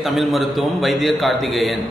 தமிழ் மருத்துவம் வைத்தியர் கார்த்திகேயன்.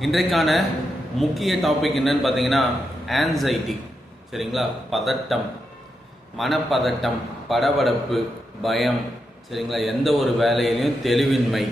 இன்றைக்கான முக்கிய டாபிக் என்னன்னு பார்த்தீங்கன்னா ஆன்சைட்டி சரிங்களா? பதட்டம். மனப்பதட்டம் படபடப்பு பயம். சரிங்களா? எந்த ஒரு வேலையிலையும் தெளிவின்மை.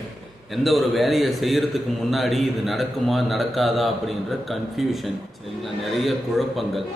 எந்த ஒரு வேலையை செய்கிறதுக்கு முன்னாடி இது நடக்குமா நடக்காதா அப்படின்ற கன்ஃபியூஷன் சரிங்களா? நிறைய குழப்பங்கள்.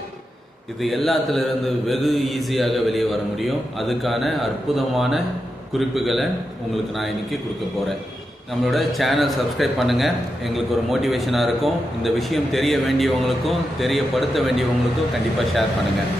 இது எல்லாத்துலேருந்து வெகு ஈஸியாக வெளியே வர முடியும். அதுக்கான அற்புதமான குறிப்புகளை உங்களுக்கு நான் இன்னைக்கு கொடுக்க போகிறேன் நம்மளோட சேனல் சப்ஸ்கிரைப் பண்ணுங்கள் எங்களுக்கு ஒரு மோட்டிவேஷனாக இருக்கும். இந்த விஷயம் தெரிய வேண்டியவங்களுக்கும் தெரியப்படுத்த வேண்டியவங்களுக்கும் கண்டிப்பாக ஷேர் பண்ணுங்கள்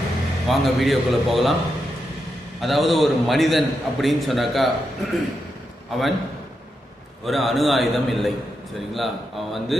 வாங்க வீடியோக்குள்ளே போகலாம். அதாவது ஒரு மனிதன் அப்படின்னு சொன்னாக்கா அவன் ஒரு அணு ஆயுதம் இல்லை. சரிங்களா? அவன் வந்து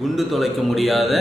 குண்டு தொலைக்க முடியாத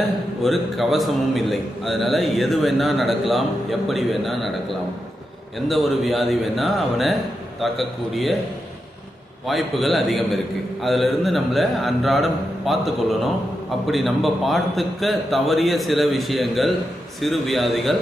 ஒரு கவசமும் இல்லை. அதனால் எது வேணால் நடக்கலாம் எப்படி வேணால் நடக்கலாம். எந்த ஒரு வியாதி வேணால் அவனை தாக்கக்கூடிய வாய்ப்புகள் அதிகம் இருக்குது அதிலிருந்து நம்மளை அன்றாடம் பார்த்து கொள்ளணும் அப்படி நம்ம பார்த்துக்க தவறிய சில விஷயங்கள் சிறு வியாதிகள்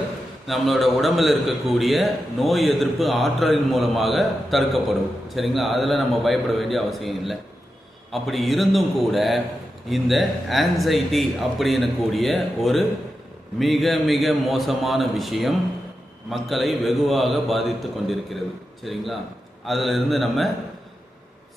நம்மளோட உடம்பில் இருக்கக்கூடிய நோய் எதிர்ப்பு ஆற்றலின் மூலமாக தடுக்கப்படும். சரிங்களா? அதில் நம்ம பயப்பட வேண்டிய அவசியம் இல்லை. அப்படி இருந்தும் கூட இந்த ஆன்சைட்டி அப்படின்னக்கூடிய ஒரு மிக மிக மோசமான விஷயம் மக்களை வெகுவாக பாதித்து கொண்டிருக்கிறது. சரிங்களா? அதில் இருந்து நம்ம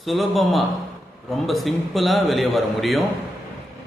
சுலபமாக ரொம்ப சிம்பிளாக வெளியே வர முடியும்.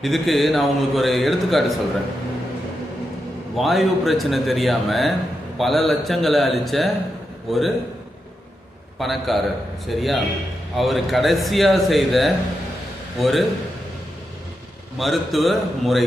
இதுக்கு நான் உங்களுக்கு ஒரு எடுத்துக்காட்டு சொல்கிறேன் வாயு பிரச்சனை தெரியாமல் பல லட்சங்களை அழித்த ஒரு பணக்காரர் சரியா? அவர் கடைசியாக செய்த ஒரு மருத்துவ முறை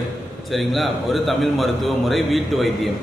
சரிங்களா? ஒரு தமிழ் மருத்துவ முறை வீட்டு வைத்தியம்.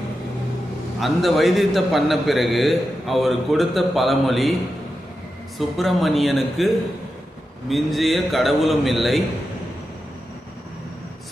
அந்த வைத்தியத்தை பண்ண பிறகு அவர் கொடுத்த பழமொழி சுப்பிரமணியனுக்கு மிஞ்சிய கடவுளும் இல்லை.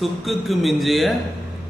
சுக்குக்கு மிஞ்சிய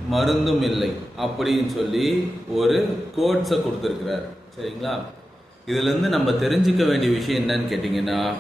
மருந்தும் இல்லை அப்படின்னு சொல்லி ஒரு கோட்ஸை கொடுத்துருக்கிறார். சரிங்களா? இதுலேருந்து நம்ம தெரிஞ்சுக்க வேண்டிய விஷயம் என்னன்னு கேட்டிங்கன்னா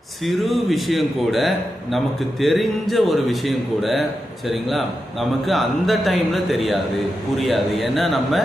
சிறு விஷயம் கூட நமக்கு தெரிஞ்ச ஒரு விஷயம் கூட சரிங்களா? நமக்கு அந்த டைமில் தெரியாது புரியாது. ஏன்னா நம்ம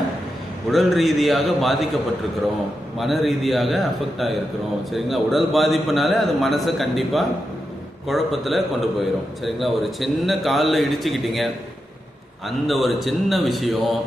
உடல் ரீதியாக பாதிக்கப்பட்டிருக்கிறோம் மன ரீதியாக அஃபெக்ட் ஆகிருக்கிறோம் சரிங்களா? உடல் பாதிப்புனாலே அது மனசை கண்டிப்பாக குழப்பத்தில் கொண்டு போயிடும் சரிங்களா? ஒரு சின்ன காலில் இடிச்சுக்கிட்டீங்க அந்த ஒரு சின்ன விஷயம்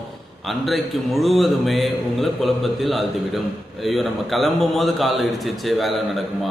அன்றைக்கு முழுவதுமே உங்களை குழப்பத்தில் ஆழ்த்திவிடும். ஐயோ நம்ம கிளம்பும் போது காலில் இடிச்சிச்சு வேலை நடக்குமா?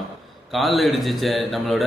காலில் இடிச்சிச்சு நம்மளோட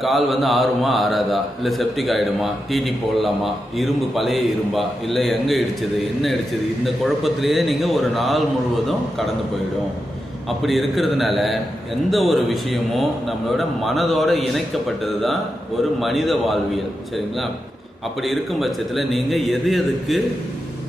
கால் வந்து ஆறுமா ஆறாதா? இல்லை செப்டிக் ஆகிடுமா டிடி போடலாமா? இரும்பு பழைய இரும்பா? இல்லை எங்கே இடிச்சது? என்ன இடிச்சது? இந்த குழப்பத்திலேயே நீங்கள் ஒரு நாள் முழுவதும் கடந்து போயிடும். அப்படி இருக்கிறதுனால எந்த ஒரு விஷயமும் நம்மளோட மனதோடு இணைக்கப்பட்டது தான் ஒரு மனித வாழ்வியல். சரிங்களா? அப்படி இருக்கும் பட்சத்தில் நீங்கள் எது எதுக்கு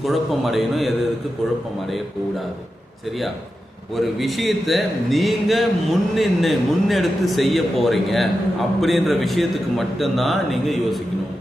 குழப்பம் அடையணும் எது எதுக்கு குழப்பம் அடையக்கூடாது சரியா? ஒரு விஷயத்தை நீங்கள் முன்னின்னு முன்னெடுத்து செய்ய போகிறீங்க அப்படின்ற விஷயத்துக்கு மட்டும்தான் நீங்கள் யோசிக்கணும்.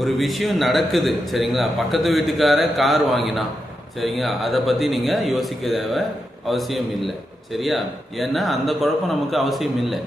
ஒரு விஷயம் நடக்குது சரிங்களா? பக்கத்து வீட்டுக்கார கார் வாங்கினான் சரிங்களா? அதை பற்றி நீங்கள் யோசிக்க தேவை அவசியம் இல்லை சரியா? ஏன்னா அந்த குழப்பம் நமக்கு அவசியம் இல்லை.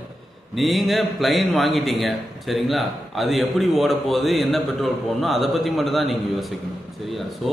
நீங்கள் பிளைன் வாங்கிட்டீங்க சரிங்களா? அது எப்படி ஓட போகுது என்ன பெட்ரோல் போடணும் அதை பற்றி மட்டும் தான் நீங்கள் யோசிக்கணும் சரியா? ஸோ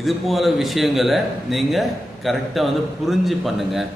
இது போல விஷயங்களை நீங்கள் கரெக்டாக வந்து புரிஞ்சு பண்ணுங்கள்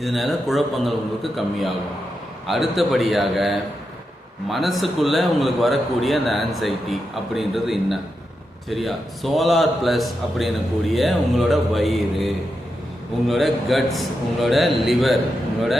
இதனால் குழப்பங்கள் உங்களுக்கு கம்மியாகும். அடுத்தபடியாக மனசுக்குள்ளே உங்களுக்கு வரக்கூடிய அந்த ஆன்சைட்டி அப்படின்றது என்ன? சரியா? சோலார் ப்ளஸ் அப்படின்னக்கூடிய உங்களோட வயிறு உங்களோட கட்ஸ் உங்களோட லிவர் உங்களோட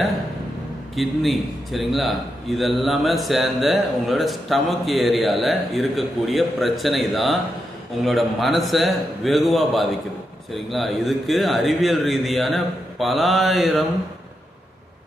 கிட்னி சரிங்களா? இதெல்லாமே சேர்ந்த உங்களோட ஸ்டமக் ஏரியாவில் இருக்கக்கூடிய பிரச்சனை தான் உங்களோட மனசை வெகுவாக பாதிக்குது. சரிங்களா? இதுக்கு அறிவியல் ரீதியான பலாயிரம்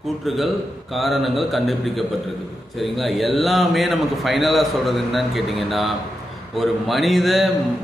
கூற்றுகள் காரணங்கள் கண்டுபிடிக்கப்பட்டிருக்குது. சரிங்களா? எல்லாமே நமக்கு ஃபைனலாக சொல்கிறது என்னன்னு கேட்டிங்கன்னா ஒரு மனித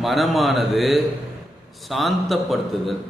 மனமானது சாந்தப்படுத்துதல்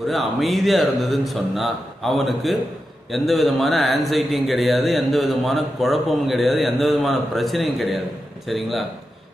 ஒரு அமைதியாக இருந்ததுன்னு சொன்னால் அவனுக்கு எந்த விதமான ஆன்சைட்டியும் கிடையாது எந்த விதமான குழப்பமும் கிடையாது எந்த விதமான பிரச்சனையும் கிடையாது. சரிங்களா?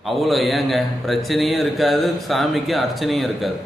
அவ்வளோ ஏங்க? பிரச்சனையும் இருக்காது சாமிக்கு அர்ச்சனையும் இருக்காது.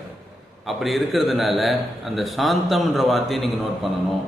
அப்படி இருக்கிறதுனால அந்த சாந்தம்ன்ற வார்த்தையை நீங்கள் நோட் பண்ணணும்.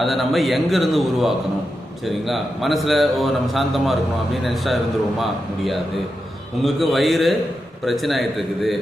அதை நம்ம எங்கேருந்து உருவாக்கணும்? சரிங்களா? மனசில் ஓ நம்ம சாந்தமாக இருக்கணும் அப்படின்னு நினச்சா இருந்துருவோமா? முடியாது. உங்களுக்கு வயிறு பிரச்சனை ஆகிட்டு இருக்குது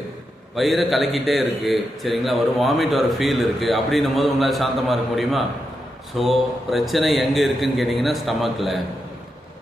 வயிறை கலக்கிட்டே இருக்குது சரிங்களா? ஒரு வாமிட் வர ஃபீல் இருக்குது அப்படின்னும் போது உங்களால் சாந்தமாக இருக்க முடியுமா? ஸோ பிரச்சனை எங்கே இருக்குன்னு கேட்டிங்கன்னா ஸ்டமக்கில்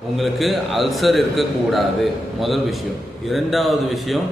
உங்களுக்கு அல்சர் இருக்கக்கூடாது. முதல் விஷயம். இரண்டாவது விஷயம்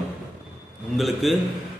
உங்களுக்கு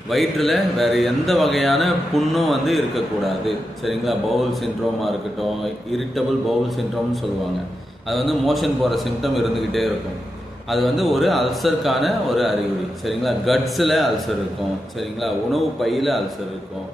வயிற்றில் வேறு எந்த வகையான புண்ணும் வந்து இருக்கக்கூடாது. சரிங்களா? பவுல் சின்ட்ரோமாக இருக்கட்டும் இரிட்டபிள் பவுல் சின்ட்ரோம்னு சொல்லுவாங்க. அது வந்து மோஷன் போகிற சிம்டம் இருந்துக்கிட்டே இருக்கும். அது வந்து ஒரு அல்சருக்கான ஒரு அறிகுறி. சரிங்களா? கட்ஸில் அல்சர் இருக்கும். சரிங்களா? உணவு பையில் அல்சர் இருக்கும்.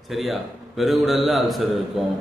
சரியா? பெருகுடலில் அல்சர் இருக்கும்.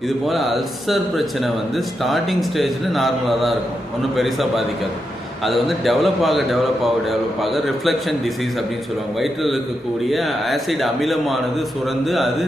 இது போல் அல்சர் பிரச்சனை வந்து ஸ்டார்டிங் ஸ்டேஜில் நார்மலாக தான் இருக்கும். ஒன்றும் பெருசாக பாதிக்காது. அது வந்து டெவலப் ஆக டெவலப் ஆக டெவலப் ஆக ரிஃப்ளெக்ஷன் டிசீஸ் அப்படின்னு சொல்லுவாங்க. வயிற்றில் இருக்கக்கூடிய ஆசிட் அமிலமானது சுரந்து அது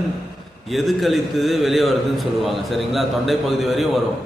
எது கழித்தது வெளியே வருதுன்னு சொல்லுவாங்க. சரிங்களா? தொண்டை பகுதி வரையும் வரும்.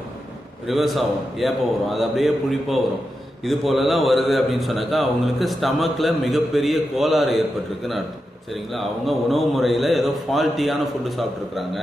ரிவர்ஸ் ஆகும். ஏப்பம் வரும். அது அப்படியே புளிப்பாக வரும். இது போலலாம் வருது அப்படின்னு சொன்னாக்கா அவங்களுக்கு ஸ்டமக்கில் மிகப்பெரிய கோளாறு ஏற்பட்டிருக்குன்னு அர்த்தம். சரிங்களா? அவங்க உணவு முறையில் ஏதோ ஃபால்ட்டியான ஃபுட்டு சாப்பிட்ருக்குறாங்க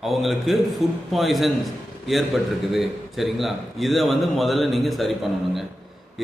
அவங்களுக்கு ஃபுட் பாய்சன்ஸ் ஏற்பட்டிருக்குது. சரிங்களா? இதை வந்து முதல்ல நீங்கள் சரி பண்ணணுங்க.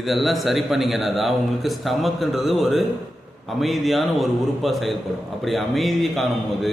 இதெல்லாம் சரி பண்ணிங்கன்னா தான் உங்களுக்கு ஸ்டமக்குன்றது ஒரு அமைதியான ஒரு உறுப்பாக செயல்படும். அப்படி அமைதியை காணும் போது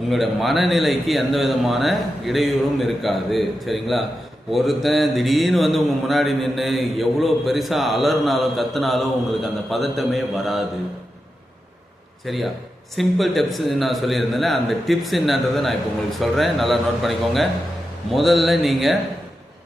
உங்களுடைய மனநிலைக்கு எந்த விதமான இடையூறும் இருக்காது. சரிங்களா? ஒருத்தன் திடீர்னு வந்து உங்கள் முன்னாடி நின்று எவ்வளோ பெருசாக அலறினாலும் கத்துனாலும் உங்களுக்கு அந்த பதட்டமே வராது. சரியா? சிம்பிள் டிப்ஸ் நான் சொல்லியிருந்தேன்ல அந்த டிப்ஸ் என்னன்றதை நான் இப்போ உங்களுக்கு சொல்கிறேன் நல்லா நோட் பண்ணிக்கோங்க. முதல்ல நீங்கள்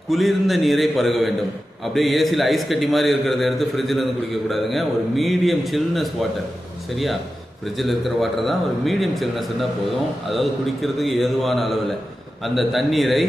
குளிர்ந்த நீரை பருக வேண்டும். அப்படியே ஏசியில் ஐஸ் கட்டி மாதிரி இருக்கிறத எடுத்து ஃப்ரிட்ஜில் இருந்து குடிக்கக்கூடாதுங்க ஒரு மீடியம் சில்னஸ் வாட்டர் சரியா? ஃப்ரிட்ஜில் இருக்கிற வாட்டர் தான் ஒரு மீடியம் சில்னஸ் இருந்தால் போதும். அதாவது குடிக்கிறதுக்கு ஏதுவான அளவில். அந்த தண்ணீரை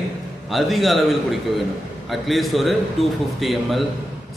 அதிக அளவில் குடிக்க வேண்டும். அட்லீஸ்ட் ஒரு டூ ஃபிஃப்டி எம்எல்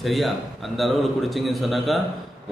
சரியா? அந்த அளவில் குடிச்சிங்கன்னு சொன்னாக்கா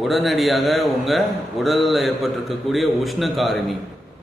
உடனடியாக உங்கள் உடலில் ஏற்பட்டிருக்கக்கூடிய உஷ்ண காரணி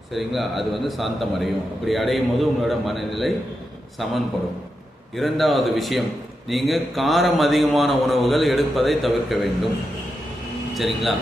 சரிங்களா? அது வந்து சாந்தம் அடையும் அப்படி அடையும் போது உங்களோட மனநிலை சமன்படும். இரண்டாவது விஷயம் நீங்கள் காரம் அதிகமான உணவுகள் எடுப்பதை தவிர்க்க வேண்டும். சரிங்களா?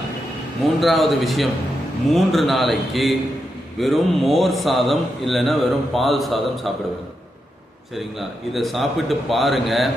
மூன்றாவது விஷயம் மூன்று நாளைக்கு வெறும் மோர் சாதம் இல்லைன்னா வெறும் பால் சாதம் சாப்பிடுவேன் சரிங்களா? இதை சாப்பிட்டு பாருங்கள்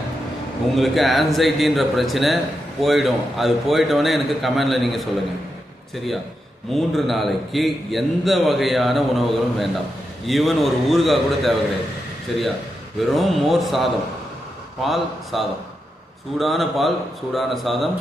உங்களுக்கு ஆன்சைட்டின்ற பிரச்சனை போயிடும். அது போயிட்டோன்னே எனக்கு கமெண்டில் நீங்கள் சொல்லுங்கள் சரியா? மூன்று நாளைக்கு எந்த வகையான உணவுகளும் வேண்டாம். ஈவன் ஒரு ஊறுகாய் கூட தேவை கிடையாது சரியா? வெறும் மோர் சாதம். பால் சாதம். சூடான பால் சூடான சாதம்.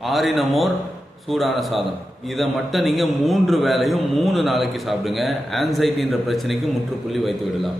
ஆறின மோர் சூடான சாதம். இதை மட்டும் நீங்கள் மூன்று வேலையும் மூணு நாளைக்கு சாப்பிடுங்க. ஆன்சைட்டின்ற பிரச்சனைக்கு முற்றுப்புள்ளி வைத்து விடலாம்.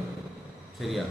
சரியா?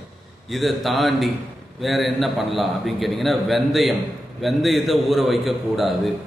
இதை தாண்டி வேறு என்ன பண்ணலாம் அப்படின்னு கேட்டிங்கன்னா வெந்தயம். வெந்தயத்தை ஊற வைக்கக்கூடாது.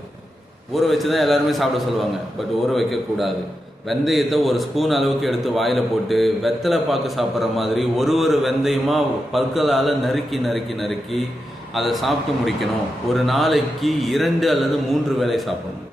ஊற வச்சு தான் எல்லாருமே சாப்பிட சொல்லுவாங்க. பட் ஊற வைக்கக்கூடாது. வெந்தயத்தை ஒரு ஸ்பூன் அளவுக்கு எடுத்து வாயில் போட்டு வெத்தலை பாக்கு சாப்பிட்ற மாதிரி ஒரு ஒரு வெந்தயமாக பற்களால் நறுக்கி நறுக்கி நறுக்கி அதை சாப்பிட்டு முடிக்கணும். ஒரு நாளைக்கு இரண்டு அல்லது மூன்று வேலை சாப்பிடணும்.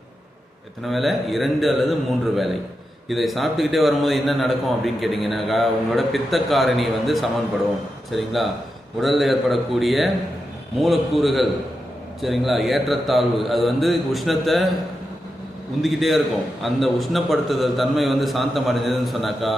எத்தனை வேளை? இரண்டு அல்லது மூன்று வேளை. இதை சாப்பிட்டுக்கிட்டே வரும்போது என்ன நடக்கும் அப்படின்னு கேட்டிங்கன்னாக்கா உங்களோட பித்தக்காரணி வந்து சமன்படும். சரிங்களா? உடலில் ஏற்படக்கூடிய மூலக்கூறுகள் சரிங்களா? ஏற்றத்தாழ்வு. அது வந்து உஷ்ணத்தை உந்திக்கிட்டே இருக்கும். அந்த உஷ்ணப்படுத்துதல் தன்மை வந்து சாந்தம் அடைஞ்சதுன்னு சொன்னாக்கா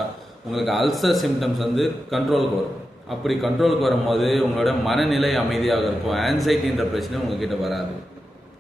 உங்களுக்கு அல்சர் சிம்டம்ஸ் வந்து கண்ட்ரோலுக்கு வரும். அப்படி கண்ட்ரோலுக்கு வரும்போது உங்களோட மனநிலை அமைதியாக இருக்கும். ஆன்சைட்டின்ற பிரச்சனை உங்ககிட்ட வராது.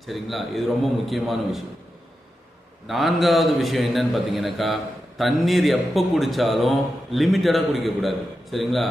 சரிங்களா? இது ரொம்ப முக்கியமான விஷயம். நான்காவது விஷயம் என்னன்னு பார்த்தீங்கன்னாக்கா தண்ணீர் எப்போ குடித்தாலும் லிமிட்டடாக குடிக்கக்கூடாது. சரிங்களா?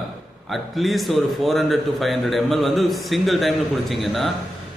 அட்லீஸ்ட் ஒரு four hundred to five hundred ml வந்து சிங்கிள் டைமில் குடிச்சிங்கன்னா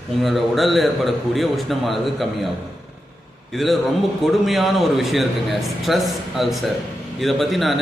உங்களோட உடலில் ஏற்படக்கூடிய உஷ்ணமானது கம்மியாகும். இதில் ரொம்ப கொடுமையான ஒரு விஷயம் இருக்குங்க. ஸ்ட்ரெஸ் அல்சர் இதை பற்றி நான்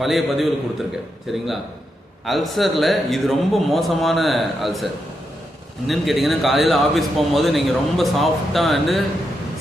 பழைய பதிவில் கொடுத்துருக்கேன். சரிங்களா? அல்சரில் இது ரொம்ப மோசமான அல்சர் என்னன்னு கேட்டிங்கன்னா காலையில் ஆஃபீஸ் போகும்போது நீங்கள் ரொம்ப சாஃப்டாக வந்து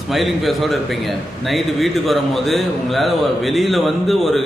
ஸ்மைலிங் ஃபேஸோடு இருப்பீங்க. நைட்டு வீட்டுக்கு வரும்போது உங்களால் வெளியில் வந்து ஒரு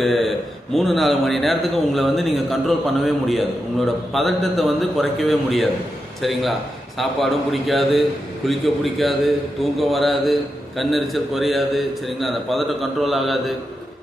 மூணு நாலு மணி நேரத்துக்கு உங்களை வந்து நீங்கள் கண்ட்ரோல் பண்ணவே முடியாது. உங்களோட பதட்டத்தை வந்து குறைக்கவே முடியாது. சரிங்களா? சாப்பாடும் பிடிக்காது குளிக்க பிடிக்காது தூக்கம் வராது கண்ணெரிச்சல் குறையாது சரிங்களா? அந்த பதட்டம் கண்ட்ரோல் ஆகாது.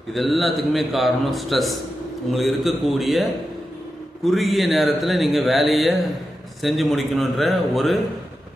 இது எல்லாத்துக்குமே காரணம் ஸ்ட்ரெஸ் உங்களுக்கு இருக்கக்கூடிய குறுகிய நேரத்தில் நீங்கள் வேலையை செஞ்சு முடிக்கணுன்ற ஒரு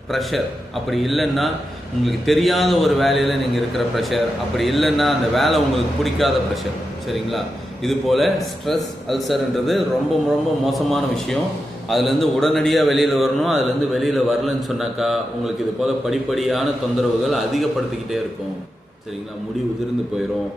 ப்ரெஷர் அப்படி இல்லைன்னா உங்களுக்கு தெரியாத ஒரு வேலையில் நீங்கள் இருக்கிற ப்ரெஷர் அப்படி இல்லைன்னா அந்த வேலை உங்களுக்கு பிடிக்காத ப்ரெஷர் சரிங்களா? இது போல் ஸ்ட்ரெஸ் அல்சர்ன்றது ரொம்ப ரொம்ப மோசமான விஷயம். அதுலேருந்து உடனடியாக வெளியில் வரணும் அதுலேருந்து வெளியில் வரலன்னு சொன்னாக்கா உங்களுக்கு இது போல் படிப்படியான தொந்தரவுகள் அதிகப்படுத்திக்கிட்டே இருக்கும். சரிங்களா? முடி உதிர்ந்து போயிடும்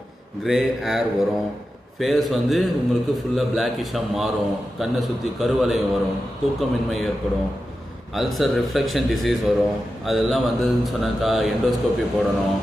கிரே ஏர் வரும் ஃபேஸ் வந்து உங்களுக்கு ஃபுல்லாக பிளாக்கிஷாக மாறும் கண்ணை சுற்றி கருவலையும் வரும் தூக்கமின்மை ஏற்படும் அல்சர் ரிஃப்ளெக்ஷன் டிசீஸ் வரும் அதெல்லாம் வந்ததுன்னு சொன்னாக்கா எண்டோஸ்கோப்பி போடணும்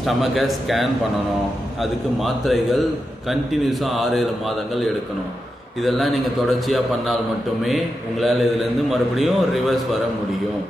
ஸ்டமக்கை ஸ்கேன் பண்ணணும் அதுக்கு மாத்திரைகள் கண்டினியூஸாக ஆறு ஏழு மாதங்கள் எடுக்கணும். இதெல்லாம் நீங்கள் தொடர்ச்சியாக பண்ணால் மட்டுமே உங்களால் இதுலேருந்து மறுபடியும் ரிவர்ஸ் வர முடியும்.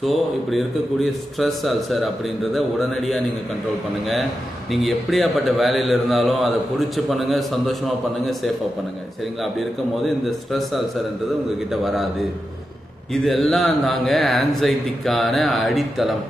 ஸோ இப்படி இருக்கக்கூடிய ஸ்ட்ரெஸ் அல்சர் அப்படின்றத உடனடியாக நீங்கள் கண்ட்ரோல் பண்ணுங்கள் நீங்கள் எப்படியாப்பட்ட வேலையில் இருந்தாலும் அதை பிடிச்சி பண்ணுங்கள் சந்தோஷமாக பண்ணுங்கள் சேஃபாக பண்ணுங்கள் சரிங்களா? அப்படி இருக்கும்போது இந்த ஸ்ட்ரெஸ் அல்சர்ன்றது உங்ககிட்ட வராது. இதெல்லாம் தாங்க ஆன்சைட்டிக்கான அடித்தளம்.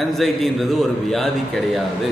ஆன்சைட்டின்றது ஒரு வியாதி கிடையாது.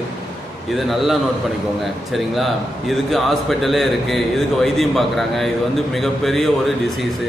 இதை நல்லா நோட் பண்ணிக்கோங்க. சரிங்களா? இதுக்கு ஹாஸ்பிட்டலே இருக்குது இதுக்கு வைத்தியம் பார்க்குறாங்க. இது வந்து மிகப்பெரிய ஒரு டிசீஸு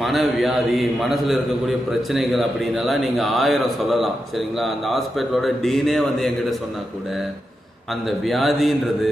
மனவியாதி மனசில் இருக்கக்கூடிய பிரச்சனைகள் அப்படின்னெல்லாம் நீங்கள் ஆயிரம் சொல்லலாம். சரிங்களா? அந்த ஹாஸ்பிட்டலோட டீனே வந்து என்கிட்ட சொன்னால் கூட அந்த வியாதின்றது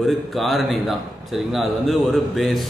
ஒரு காரணி தான். சரிங்களா? அது வந்து ஒரு பேஸ்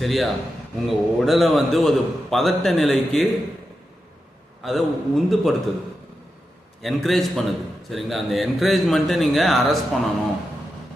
சரியா? உங்கள் உடலை வந்து ஒரு பதட்ட நிலைக்கு அதை உந்துப்படுத்துது என்கரேஜ் பண்ணுது. சரிங்களா? அந்த என்கரேஜ்மெண்ட்டை நீங்கள் அரெஸ்ட் பண்ணணும்.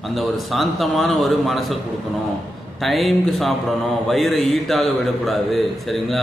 அந்த ஒரு சாந்தமான ஒரு மனசை கொடுக்கணும். டைமுக்கு சாப்பிடணும். வயிறை ஈட்டாக விடக்கூடாது. சரிங்களா?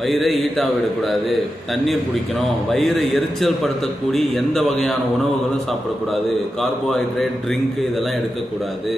வயிறை ஈட்டாக விடக்கூடாது. தண்ணீர் குடிக்கணும். வயிறை எரிச்சல் படுத்தக்கூடிய எந்த வகையான உணவுகளும் சாப்பிடக்கூடாது. கார்போஹைட்ரேட் ட்ரிங்க்கு இதெல்லாம் எடுக்கக்கூடாது.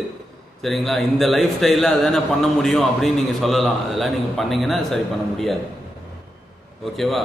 சரிங்களா? இந்த லைஃப் ஸ்டைலில் அதானே பண்ண முடியும் அப்படின்னு நீங்கள் சொல்லலாம். அதெல்லாம் நீங்கள் பண்ணிங்கன்னா சரி பண்ண முடியாது. ஓகேவா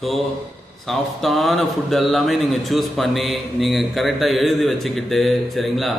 ஸோ சாஃப்டான ஃபுட் எல்லாமே நீங்கள் சூஸ் பண்ணி நீங்கள் கரெக்டாக எழுதி வச்சுக்கிட்டு சரிங்களா?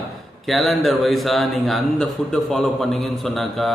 கேலண்டர் வைஸாக நீங்கள் அந்த ஃபுட்டை ஃபாலோ பண்ணீங்கன்னு சொன்னாக்கா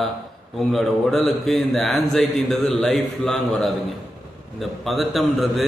உங்களோட உடலுக்கு இந்த ஆன்சைட்டின்றது லைஃப் லாங் வராதுங்க. இந்த பதட்டம்ன்றது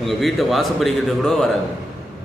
உங்கள் வீட்டை வாசப்படிக்கிட்டு கூட வராது.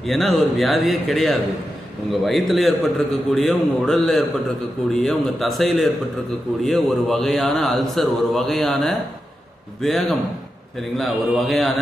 ஏன்னா அது ஒரு வியாதியே கிடையாது. உங்கள் வயிற்றில் ஏற்பட்டிருக்கக்கூடிய உங்கள் உடலில் ஏற்பட்டிருக்கக்கூடிய உங்கள் தசையில் ஏற்பட்டிருக்கக்கூடிய ஒரு வகையான அல்சர் ஒரு வகையான வேகம் சரிங்களா? ஒரு வகையான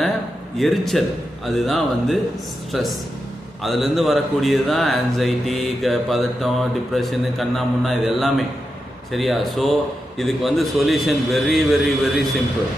எரிச்சல். அதுதான் வந்து ஸ்ட்ரெஸ் அதுலேருந்து வரக்கூடியது தான் ஆன்சைட்டி க பதட்டம் டிப்ரெஷனு கண்ணா முன்னா இது எல்லாமே. சரியா? ஸோ இதுக்கு வந்து solution very very very simple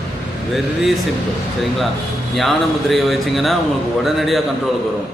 very simple சரிங்களா? ஞான முதிரையை வச்சிங்கன்னா உங்களுக்கு உடனடியாக கண்ட்ரோலுக்கு வரும்.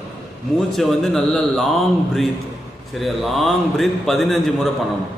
மூச்சை வந்து நல்ல லாங் ப்ரீத் சரியா? லாங் ப்ரீத் பதினஞ்சு முறை பண்ணணும்.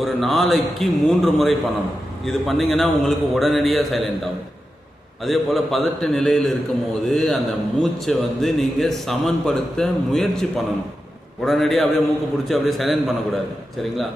ஒரு நாளைக்கு மூன்று முறை பண்ணணும். இது பண்ணிங்கன்னா உங்களுக்கு உடனடியாக சைலண்ட் ஆகும். அதே போல் பதட்ட நிலையில் இருக்கும்போது அந்த மூச்சை வந்து நீங்கள் சமன்படுத்த முயற்சி பண்ணணும். உடனடியாக அப்படியே மூக்கு பிடிச்சி அப்படியே சைலண்ட் பண்ணக்கூடாது. சரிங்களா?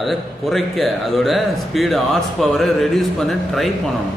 அதை குறைக்க அதோட ஸ்பீடு ஹார்ஸ் பவரை ரெடியூஸ் பண்ண ட்ரை பண்ணணும்.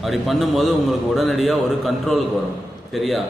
அப்படி பண்ணும்போது உங்களுக்கு உடனடியாக ஒரு கண்ட்ரோலுக்கு வரும். சரியா?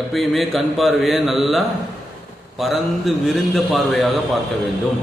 எப்பயுமே கண் பார்வையை நல்லா பறந்து விரிந்த பார்வையாக பார்க்க வேண்டும்.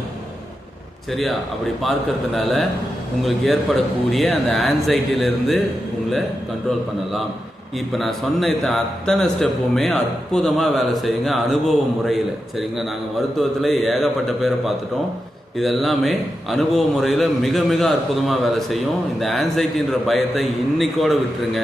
சரியா? அப்படி பார்க்கறதுனால உங்களுக்கு ஏற்படக்கூடிய அந்த ஆன்சைட்டியிலிருந்து உங்களை கண்ட்ரோல் பண்ணலாம். இப்போ நான் சொன்ன அத்தனை ஸ்டெப்புமே அற்புதமாக வேலை செய்யுங்க அனுபவ முறையில். சரிங்களா? நாங்கள் மருத்துவத்தில் ஏகப்பட்ட பேரை பார்த்துட்டோம். இதெல்லாமே அனுபவ முறையில் மிக மிக அற்புதமாக வேலை செய்யும். இந்த ஆன்சைட்டின்ற பயத்தை இன்னைக்கோட விட்டுருங்க.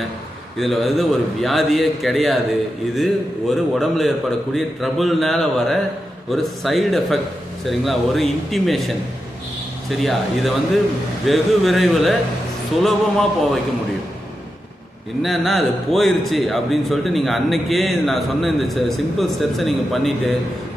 இதில் வந்து ஒரு வியாதியே கிடையாது. இது ஒரு உடம்புல ஏற்படக்கூடிய ட்ரபுள்னால வர ஒரு சைடு எஃபெக்ட் சரிங்களா? ஒரு இன்டிமேஷன் சரியா? இதை வந்து வெகு விரைவில் சுலபமாக போக வைக்க முடியும். என்னன்னா அது போயிருச்சு அப்படின்னு சொல்லிட்டு நீங்கள் அன்னைக்கே நான் சொன்ன இந்த சிம்பிள் ஸ்டெப்ஸை நீங்கள் பண்ணிவிட்டு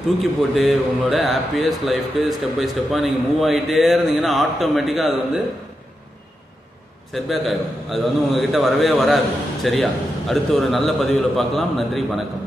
தூக்கி போட்டு உங்களோட ஹாப்பியஸ்ட் லைஃப்க்கு ஸ்டெப் பை ஸ்டெப்பாக நீங்கள் மூவ் ஆகிட்டே இருந்தீங்கன்னா ஆட்டோமேட்டிக்காக அது வந்து செட்பேக் ஆகிடும் அது வந்து உங்ககிட்ட வரவே வராது. சரியா? அடுத்து ஒரு நல்ல பதிவில் பார்க்கலாம். நன்றி வணக்கம்.